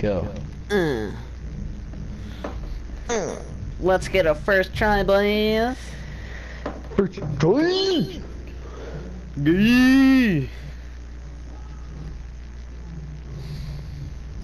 Go. Mm. Mm. Let's get a first try, boys. First try. Gee.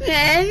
Yeah.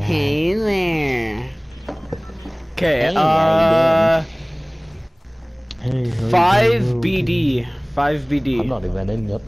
hey there. Okay, Hey, uh, Hey, how five you doing? BD, five I'm BD. not even in yet.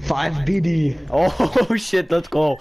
Five BD. Oh shit, let's go.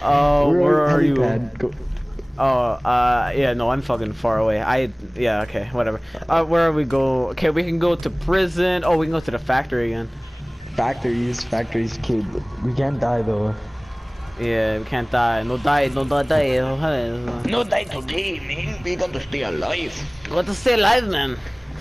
Uh, where are you? helipad. Go. Oh, uh, yeah, no, I'm fucking far away. I, yeah, okay, whatever. Uh, where are we go? Okay, we can go to prison. Oh, we can go to the factory again. Factories, factories, kid. We can't die though. Yeah, we can't die. No die, no die, die. No die today, man. We got to stay alive. What to stay alive, man?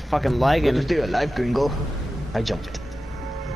Fucking got to do a live, gringo. I jumped.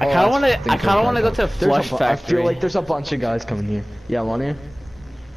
Oh, I Oh, kind of want to. I kind of want to go to. Flush factory. I feel like there's a bunch of guys coming here. Yeah, want to?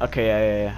Okay, yeah, yeah, yeah.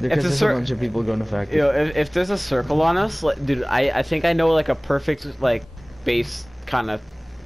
Because the there's a bunch of people going to factory. Yo, if, if there's a circle on us, like, dude, I I think I know like a perfect like base kind of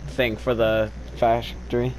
thing for the factory.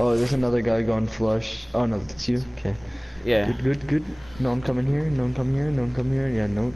Oh, there's another guy going flush. Oh no, that's you. Okay. Yeah. Good, good, good. No one coming here. No one coming here. No one coming here. Yeah, no.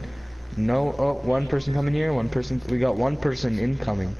No. Oh, one person coming here. One person. We got one person incoming.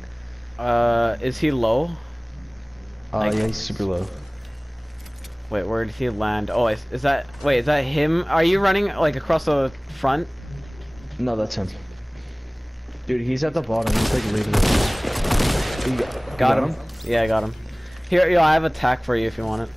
Uh, is he low? Oh Like- yeah, he's super low. Wait, where did he land? Oh, is, is that wait? Is that him? Are you running like across the front? No, that's him. Dude, he's at the bottom. He's like leaving. You got, Got, you him. Yeah, I got him. Here, yo, I have a tac for you if you want it.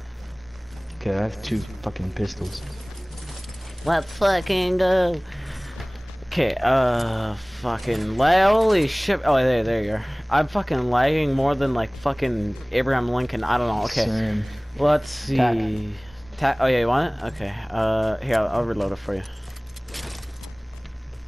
Okay, I have two fucking pistols. Let's fucking go. Okay, uh, fucking la- holy shit! Oh, there, there you are. I'm fucking lagging more than like fucking Abraham Lincoln. I don't know. Okay, Same. let's see. Ta- oh yeah, you want it? Okay. Uh, here, I'll, I'll reload it for you.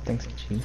Thanks, G.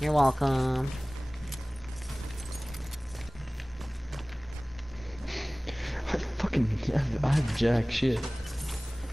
You're welcome. I fucking I have, I have jack shit.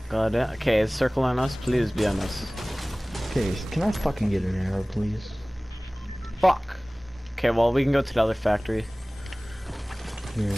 God, it. Okay, is circle on us? Please be on us. Okay, can I fucking get an arrow, please? Fuck. Okay, well we can go to the other factory. Here.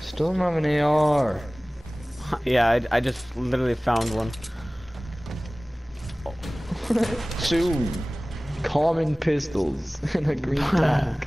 Still don't have an AR. yeah, I, I just literally found one. Two common pistols and a green tag.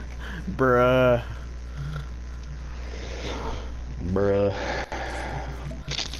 Bruh. Bruh.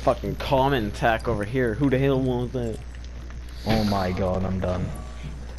Fucking common tac over here. Who the hell wants that? Oh my god, I'm done.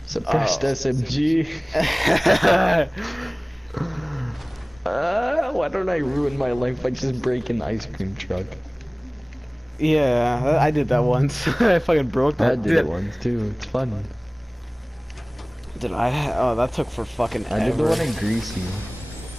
Suppressed Oh. SMG. Uh, why don't I ruin my life by just breaking the ice cream truck? yeah, I did that once. I fucking broke that. I did it once too. It's fun. Did I? Oh, that took for fucking I did the one in Greasy.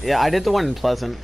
Yeah, I did the one in Pleasant.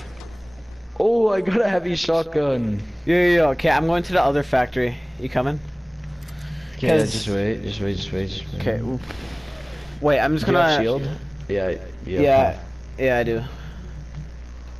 Oh, I got a heavy shotgun. Yeah, yeah, yeah. Okay, I'm going to the other factory. You coming? Okay, just wait, just wait, just wait, just wait. Okay. Wait, I'm just Do you gonna. shield? Yeah, yeah. Yeah, yeah, I do.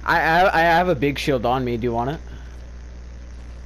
I, I I have a big shield on me. Do you want it?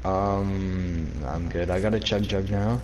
Um, I'm good. I got a chug jug now.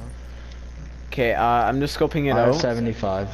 Okay, uh, I'm just scoping it I have out. 75.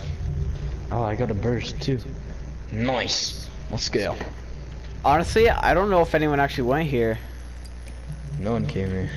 Oh, I got a burst too. Nice. Let's go. Honestly, I don't know if anyone actually went here. No one came here.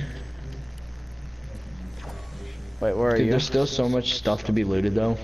Wait, where are Dude, you? there's still so much stuff to be looted though.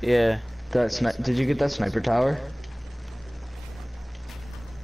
Yeah. That sni- Did you get that sniper tower?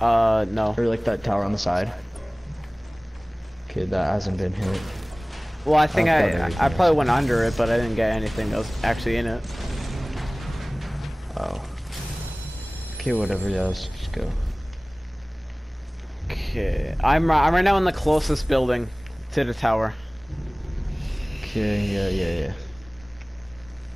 Uh, no. Or like that tower on the side? Okay, that hasn't been hit. Well, I think I've I I probably went under it, but I didn't get anything that was actually in it. Oh. Okay, whatever, yeah, let's just go. Okay, I'm I'm right now in the closest building to the tower. Okay, yeah, yeah, yeah.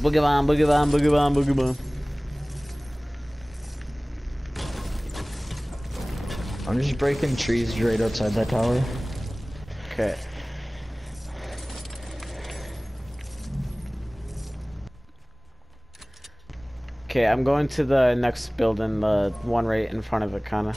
Boogie bomb, boogie bomb, boogie bomb, boogie bomb. I'm just breaking trees right outside that tower. Okay. Okay, I'm going to the next building, the one right in front of it, kinda.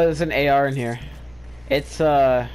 Oh, there's an AR in here. It's uh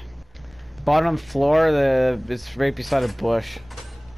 bottom floor. The it's right beside a bush.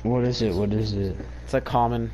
What is it? What is it? It's a common.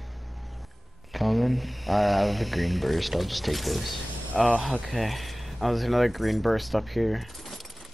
Common? I have a green burst. I'll just take this. Oh, okay. Oh, there's another green burst up here.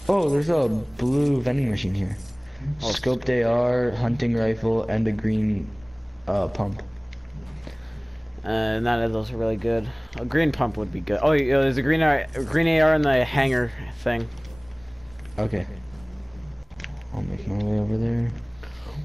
Oh, there's a blue vending machine here. Oh. Scoped AR, hunting rifle, and a green uh, pump. Uh, none of those are really good. A green pump would be good. Oh, yeah, there's a green AR, green AR in the hangar thing. Okay. I'll make my way over there.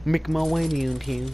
Make my way down here.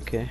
Okay.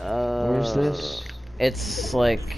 Uh, Where's this? It's like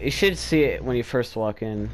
you should see it when you first walk in.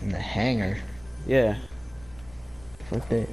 In the hangar. Yeah. Fuck that.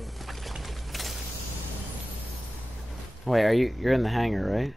Wait, are you? You're in the hangar, right?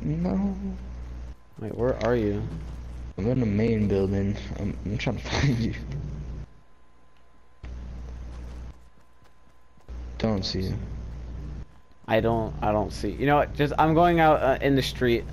No. Wait, where are you? I'm in the main building. I'm, I'm trying to find you. Don't see you. I don't. I don't see. You know what? Just I'm going out uh, in the street.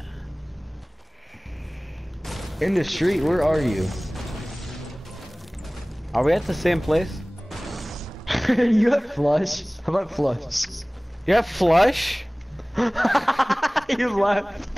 In the street, where are you? Are we at the same place? you have flush? How about flush? You have flush? you left.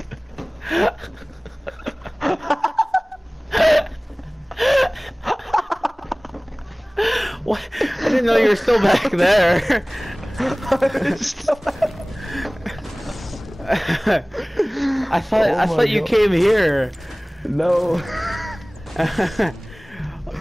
what? I didn't know you were still back there. I thought Oh I thought you came here. no.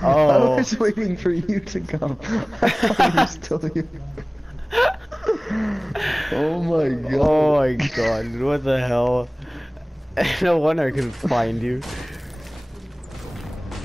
I oh. was waiting for you to come. I you were still here. Oh my god. Oh my god, what the hell? No wonder I couldn't find you.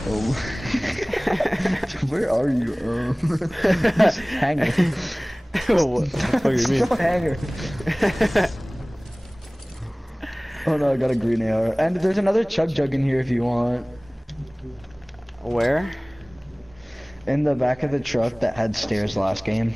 Oh. Where are you? Um, just hangar. what the fuck do you mean? Hangar. Oh no, I got a green AR. And there's another chug jug in here if you want. Where? In the back of the truck that had stairs last game.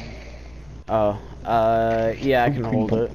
Oh, uh, yeah, I can hold it.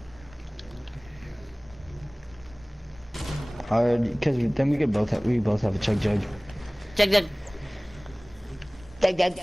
Alright, because then we could both have we both have a chug jug. Jug jug. Jug jug.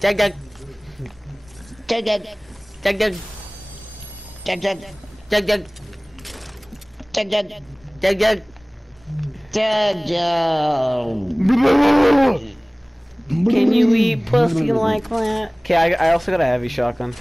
Jug jug. Jug jug. Jug jug. Jug jug. Jug jug. Jug jug. Jug jug. Jug jug. Can you eat pussy like that? Okay, I, I also got a heavy shotgun.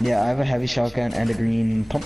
Yeah, I have a heavy shotgun and a green pump.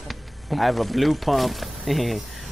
I have a blue pump.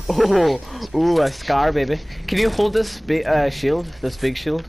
oh, ooh, a scar, baby. Can you hold this big uh, shield? This big shield?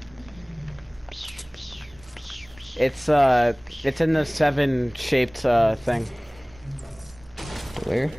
It's uh, it's in the seven shaped uh thing. Where?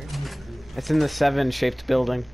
It's in the seven shaped building.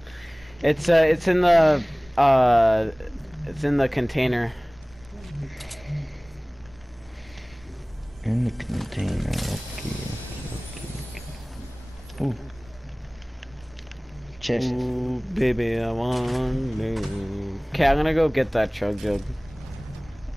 It's uh, it's in the uh, it's in the container. In the container. Okay, okay, okay, okay. Ooh. Chest. Ooh, baby, I want you. Okay, I'm gonna go get that chug jug.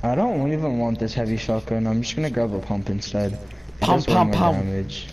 I don't even want this heavy shotgun. I'm just gonna grab a pump instead. Pump, pump, pump. Damage.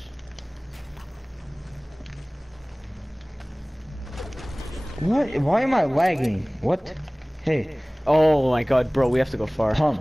What? Why am I lagging? What? Hey, Oh my god, bro, we have to go far. pump.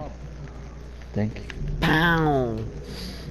Thank you. Pow,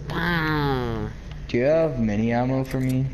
pow. Do you have mini ammo for me?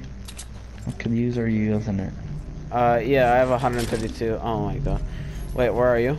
I could use or are you using it? Uh, yeah, I have 132. Oh my god. Wait, where are you?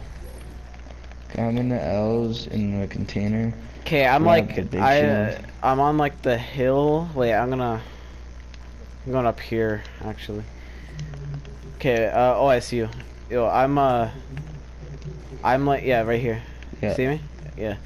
I'm in the L's in the container. Okay, I'm Yeah, like, I, uh. I'm on like the hill. Wait, I'm gonna, I'm going up here actually. Okay, uh, oh, I see you. Yo, I'm uh, I'm like, yeah, right here. Yeah. See me? Yeah.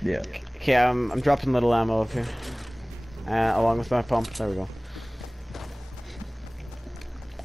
Yeah. Okay, I'm, I'm dropping little ammo up here. Uh, along with my pump. There we go.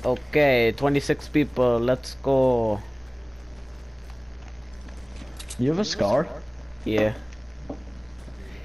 Okay, 26 people. Let's go. You have a scar? Yeah.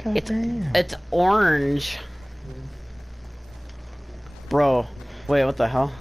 God It's damn. it's orange. Bro, wait, what the hell?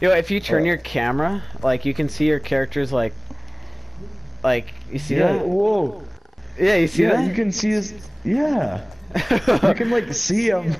Yo, if you turn What? your camera, like you can see your characters like like you see Yeah, that? Whoa. Yeah, you see yeah, that? you can see his. Yeah. you can like see him,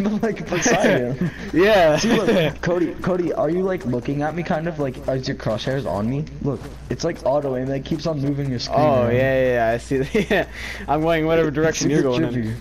like beside him. yeah. See, look, Cody, Cody, are you like looking at me kind of like as your crosshairs on me? Look, it's like auto aim that keeps on moving your screen. Oh yeah, yeah, yeah, I see. That. Yeah, I'm going whatever direction you're going in.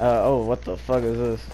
Uh, oh, what the fuck is this?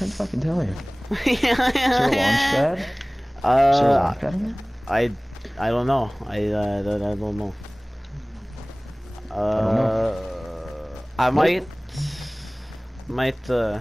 I couldn't fucking tell you. Is there a launch pad? Is there a Uh, launch pad on there? I, I don't know. I, uh, I, I don't know. Uh, don't know. I might, might, uh,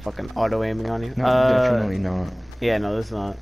fucking auto aiming on you. No, uh, definitely not. Yeah, no, this is not.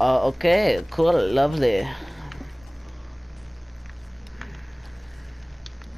Uh, okay, cool, lovely.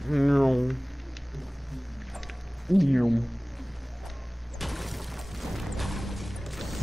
No.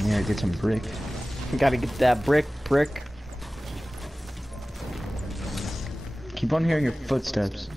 Yeah, get some brick. Gotta get that brick, brick. Keep on hearing your footsteps.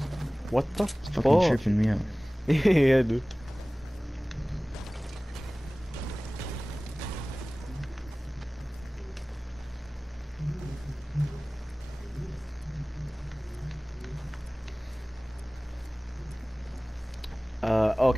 What the It's fucking tripping me out. yeah, dude.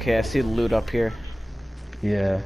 Okay, I see loot up here. Yeah.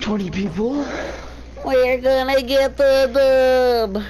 20 people? We're gonna get the dub.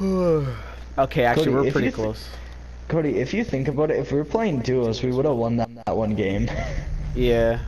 okay, actually, Cody, we're pretty close. Cody, if you think about it, if we were playing duos, we would have won that, that one game. Yeah.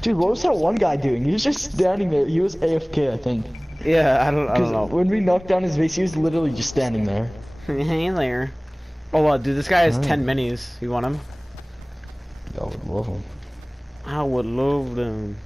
Dude, what was that one guy doing? He was just standing there. He was AFK, I think. Yeah, I don't, I don't know. when we knocked down his base, he was literally just standing there. hey there. Oh, wow, dude, this guy has Alright. 10 minis. You want him? I would love him. I would love them.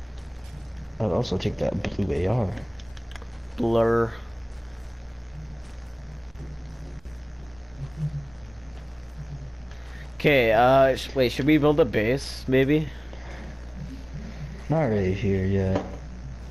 I'd also take that blue AR. Blur. Okay, uh, sh wait, should we build a base, maybe? Not really here yet.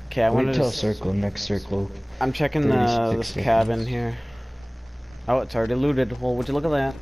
Okay, I Wait wanted till to... s- circle, next circle. I'm checking the, this seconds. cabin here. Oh, it's already looted. Well, would you look at that?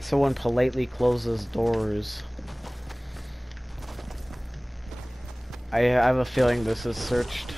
Someone politely closes doors. I I have a feeling this is searched.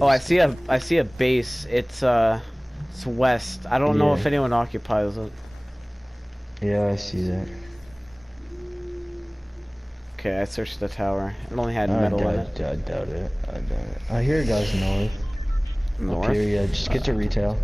Oh, I see a I see a base. It's uh, it's west. I don't know if anyone occupies it. Yeah, I see that. Okay, I searched the tower. It only had I metal doubt, in it. I doubt it. I doubt it. I hear guys north. North. Up here, yeah. Just get to retail.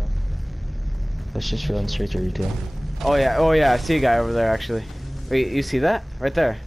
Let's just run straight to retail. Oh yeah, oh yeah, I see a guy over there actually. Wait, you see that? Right there.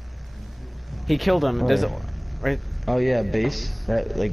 He killed him. Does it? Oh. Right. Oh yeah, base. That like.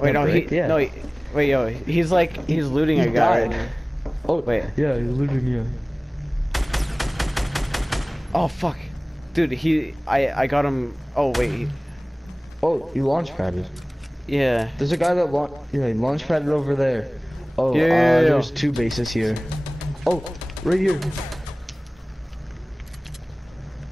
Wait, no, brick? he. Yeah. No, he, wait, yo, he's like he's looting He a guy. died. Oh Wait. Yeah, he's looting yeah. Oh fuck, dude, he. I I got him. Oh wait. He, Oh, he launch padded. yeah. There's a guy that launch. Yeah, he launch padded over there. Oh, Yeah, uh, yeah, yeah. there's two bases here. Oh, right here.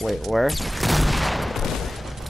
Wait, where?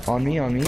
On me, on me.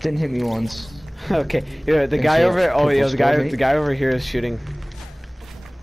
Didn't hit me once. okay, yeah, the guy over. Oh yeah, the guy. mate. The guy over here is shooting.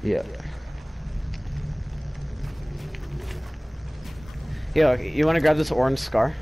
Yeah. Yo, you want to grab this orange scar?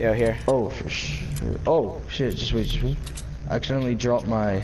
Yo, here. Oh, for sure. Oh, shit, just wait, just wait. I accidentally dropped my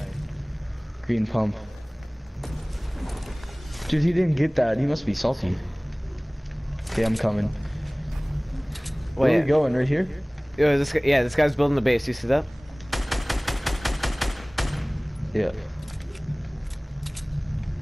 green pump. Dude, he didn't get that. He must be salty. Okay, I'm coming. Where are we going? Right here? yo, this guy. Yeah, this guy's building the base. You see that? Yeah.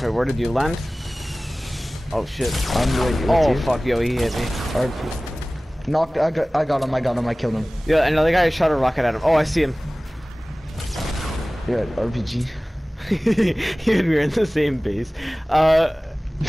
Wait, where did you land? Oh shit. I'm with Oh fuck, yo, he hit me. RP. Knocked. I got. I got him. I got him. I killed him. Yeah, another guy shot a rocket at him. Oh, I see him. You're Yeah, RPG. we are in the same base. Uh,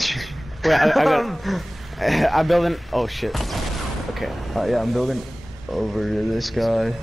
wait, I, I got. I'm building. Oh shit. Okay. Uh, yeah, I'm building over to this guy.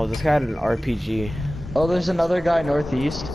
Oh, this guy had an RPG. Oh, there's another guy northeast.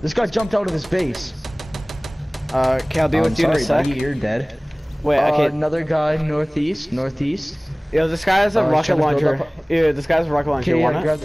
This guy jumped out of his base. Uh, okay, I'll be Oh, with you in a sec. buddy, you're dead. Wait, Uh, okay. another guy northeast, northeast. Yo, this guy has a uh, rocket trying to build launcher. Yeah, this guy has a rocket launcher. You yeah?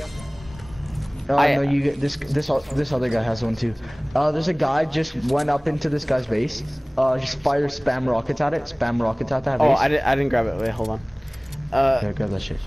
Uh, I- no, you get this. This this other guy has one too. Uh, there's a guy just went up into this guy's base. Uh, just fire spam rockets at it. Spam rockets at that Oh, base. I didn't. I didn't grab it. Wait, hold on. Uh, Yeah, grab that shit.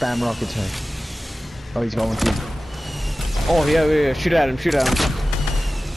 Spam rockets him. Oh, he's going through. oh yeah, yeah, yeah. Shoot at him. Shoot at him.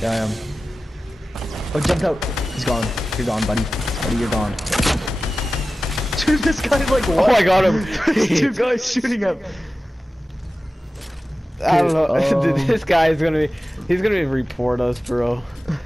Yeah, I am. Oh, jumped out. He's gone. You're gone, buddy. Buddy, you're gone. Dude, this guy's like what? Oh, I got him. Two guys shooting him. I don't know. Okay, um, this guy is gonna be. He's gonna report us, bro.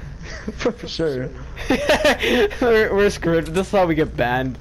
For sure. we're, we're screwed. This is how we get banned.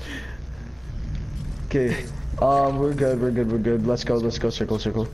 Okay. Um, we're good. We're good. We're good. Let's go. Let's go. Circle. Circle.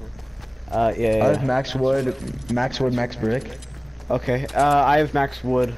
Uh, yeah. I have max wood. Max wood. Max brick. Okay. Uh, I have max wood.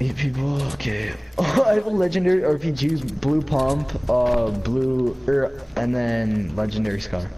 Eight people. Okay. Oh, I have a legendary RPG. Blue pump. Uh, blue. Er, and then legendary scar.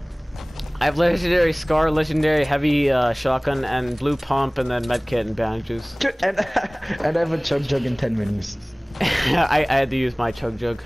I have legendary scar, legendary heavy uh, shotgun, and blue pump, and then medkit and bandages. And and I have a chug jug and ten minis. I, I had to use my chug jug.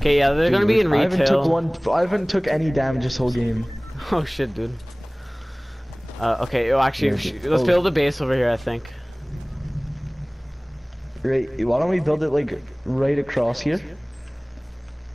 Okay, yeah, they're gonna be in retail. I haven't took one. I haven't took any damage this whole game. Oh shit, dude. Uh, okay, oh, actually, Yeah, dude. let's Oh. build a base over here. I think. Right. Why don't we build it like right across here?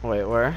Wait, where?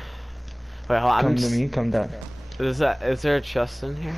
Wait, hold on. Come to me. Come down. Is that? Is there a chest in here?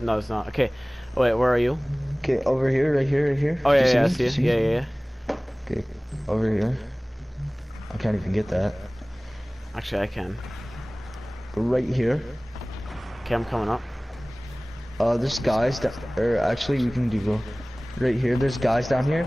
No, it's not. Okay. Wait, where are you? Okay, over here, right here, right here. Oh yeah, yeah, I see you it. Yeah, yeah, yeah. Okay, over here. I can't even get that. Actually, I can. Right here. Okay, I'm coming up. Uh, there's guys that, or actually you can do go. Right here, there's guys down here.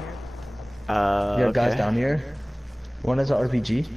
Uh, yeah, okay. guys down here. One has an RPG.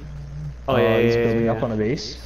Oh uh, yeah, yeah, He's yeah, building yeah, up yeah. on a base.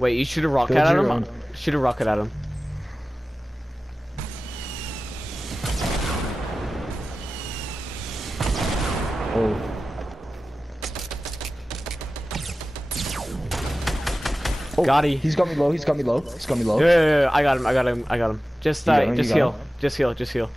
Wait, you shoot a rocket Build at him? own. Shoot a rocket at him. Got he. He's got me low. He's got me low. He's got me low. Yeah, yeah, yeah, I got him. I got him. I got him. Just, uh, got him, just heal. him? Just heal. Just heal.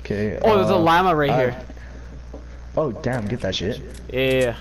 Okay. Oh, there's a uh, llama right I- here. Oh, damn! Get that shit. Yeah.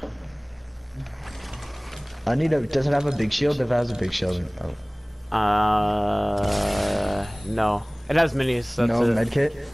I need a. Doesn't have a big shield? If it has a big shield, oh. Uh, no. It has minis. That's no it. medkit.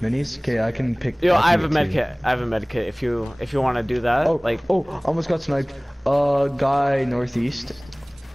Minis. Okay, I can pick. Yo, I have a medkit. I have a medkit. If you if you want to do that, Oh, like, oh, almost got sniped. Uh, guy northeast.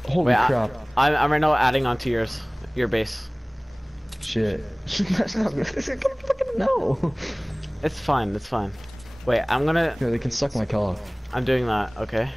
Holy wait, I, crap! I'm I'm right now adding onto yours, your base. Shit. That's not good. Fucking no. It's fine. It's fine. Wait, I'm gonna. Yeah, they can suck my cock. I'm doing that. Okay.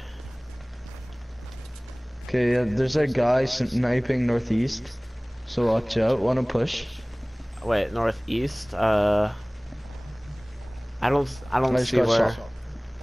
Okay, yeah, there's a guy sniping northeast. So watch out. Wanna push? Wait, northeast. Uh. I don't. I don't I just see got where. shot.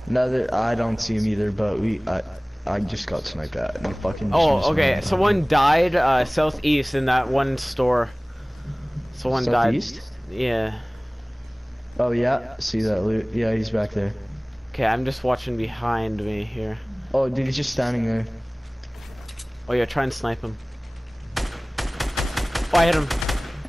Another. I don't see him either, but we. I. I just got sniped at and fucking. Oh, okay. Someone died uh, southeast in that one store. Someone Southeast? died. Yeah. Oh yeah, see that loot? Yeah, he's back there. Okay, I'm just watching behind me here. Oh, dude, he's just standing there. Oh yeah, try and snipe him. Oh, I hit him.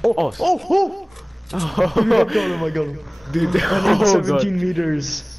Oh, Oh, oh, oh! I got him, I got him. dude. Oh, 17 God. meters.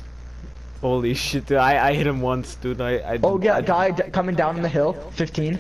Holy shit, dude. I, I hit him once, dude. I, I Oh, yeah, I, guy d coming down the hill, 15.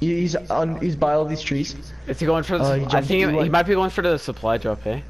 He's on. He's by all these trees. Is he going for the? Uh, he I think he, he might be going for the supply drop, hey?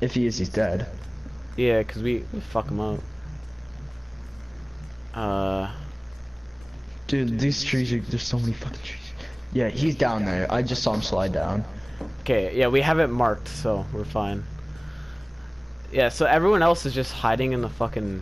If he is, he's dead. Yeah, cause we, we fuck him up. Uh, Dude, these trees are. There's so many fucking trees. Yeah, he's down there. I just saw him slide down. okay, yeah, we have it marked, so we're fine. Yeah, so everyone else is just hiding in the fucking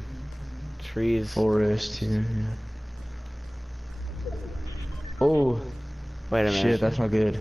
trees. Forest here. Yeah. Oh Wait a minute. shit, that's not good.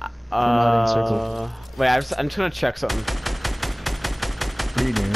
uh, not. Wait, I'm just, I'm just gonna check something. What are you doing?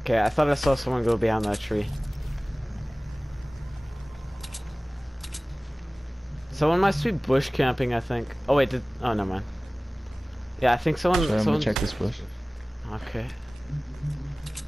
Okay, I thought I saw someone go behind that tree. Someone must be bush camping, I think. Oh wait, did, oh never mind. Yeah, I think someone. So I'm gonna check this bush. Okay.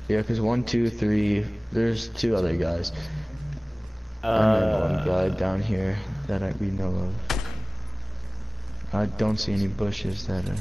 Yeah, cause one, two, three. There's two other guys. and then one Uh, guy down here that I, we know of. I don't see any bushes that are.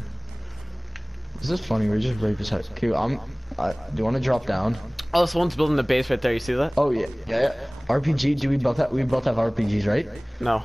This is funny. We're just right beside. Okay, I'm. I, do you want to drop down? Oh, someone's building the base right there. You see that? Oh yeah, yeah, yeah. RPG. Do we both have? We both have RPGs, right? No.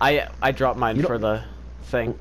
I I dropped mine for the thing.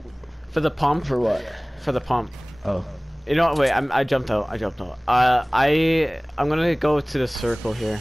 For the pump. For what? For the pump. Oh. You know what? Wait. I'm, I jumped out. I jumped out. Uh, I I'm gonna go to the circle here.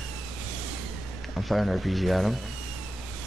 I'm firing RPG at him.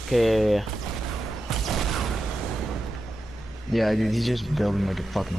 Okay. Yeah, dude, he's just building like a fucking.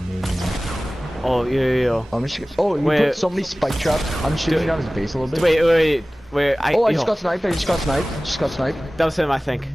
Oh yeah yeah. yeah. I'm just. Oh, you Wait. put so many spike traps. I'm shooting Dude. down his base a little bit. Wait wait wait. I, Oh, I just got sniped. I just got sniped. Just got sniped. that was him. I think.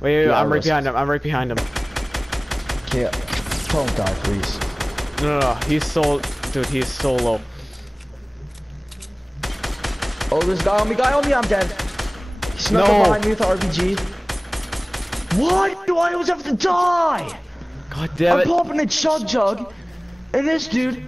Wait, wait, Yeah, I'm right behind him. I'm right behind him. Okay, don't die, please. No, no, no. He's so, dude. He's so low. Oh, this guy on me. Guy on me. I'm dead. He snuck No. up behind me with the RPG. What? Do I always have to die? God damn it I'm it, popping a chug jug, and this dude.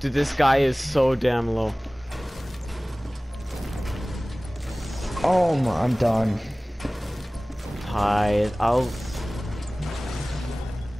dude. This guy is so damn low. Oh my, I'm done. Hi. I'll.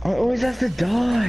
I always have to die.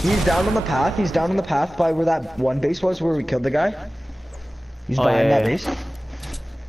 He's down on the path. He's down on the path by where that one base was, where we killed the guy. He's Oh, behind yeah, that yeah. base.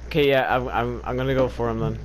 Okay, yeah. I'm, I'm, I'm gonna go for him then.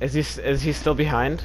Is he, is he still behind?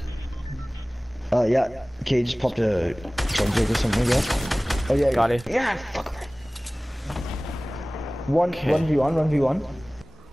Uh, yeah. Okay, just popped a chug jug or something like that. Oh yeah. Got it. Yeah. Fuck. One, Okay. one v one, one v one.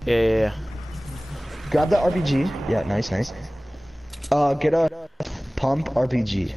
Yeah, yeah, yeah. Grab the RPG. Yeah, nice, nice. Uh, get a pump RPG.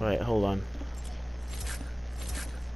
Wait, hold on.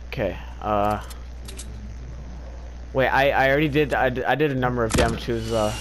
Okay. Uh. Wait, I, I already did. I, did- I did a number of damage to his. Uh.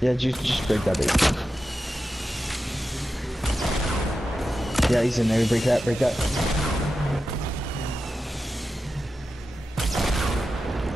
Yeah, just just break that base. Yeah, he's in there. Break that. Break that.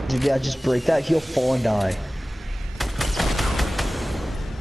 Dude, yeah, just break that. He'll fall and die.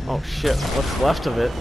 Oh shit! What's left of it?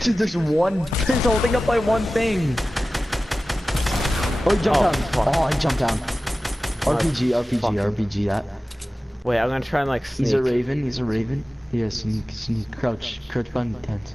Dude, there's one. He's holding up by one thing. Oh, he jumped Oh, down. fuck. Oh, he jumped down. RPG, RPG, fucking- RPG. That. Wait, I'm gonna try and like sneak. He's a raven. He's a raven. Yeah, sneak, sneak, crouch, crouch behind the tent.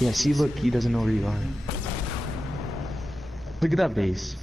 Yeah, see, look, he doesn't know where you are. Look at that base.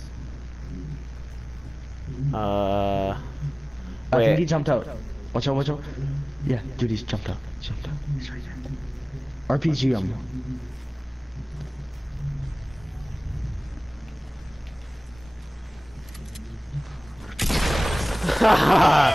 Uh. I think he jumped out. Watch out, watch out. Yeah, dude, he's jumped out. Jumped out. He's right there. RPG him.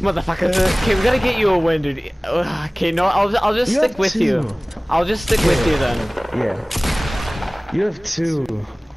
Motherfucker. Okay, we gotta get you a win, dude. Okay, no, I'll I'll just You stick with you. two. I'll just stick with you then. Yeah. You have two.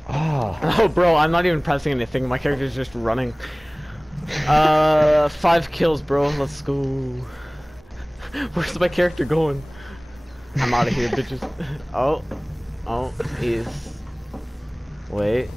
Ah. Oh, bro, I'm not even pressing anything. My character's just running. Uh, five kills, bro. Let's go. Where's my character going? I'm out of here, bitches. Oh, oh, he's. Wait,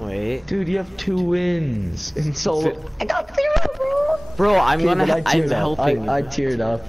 wait, Dude, you have two wins in solo. I got zero, bro. bro. I'm Okay, gonna. I I'm up. helping. I, I you. teared up.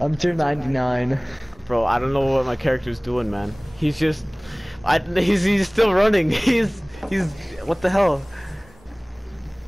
I'm tier 99. Bro, I don't know what my character's doing, man. He's just, I, he's he's still running. He's he's what the hell?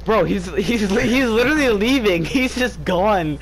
Bro, he's he's he's literally leaving. He's just gone.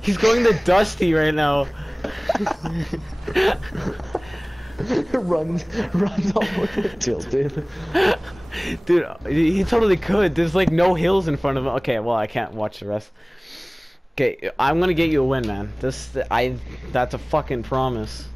He's going to Dusty right now. runs, runs all over tilted. Dude, he he totally could. There's like no hills in front of him. Okay, well I can't watch the rest. Okay, I'm gonna get you a win, man. This I that's a fucking promise.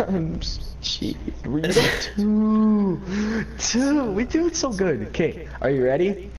I'm s- cheat. We got two, two. We do it so good. Okay, are you ready?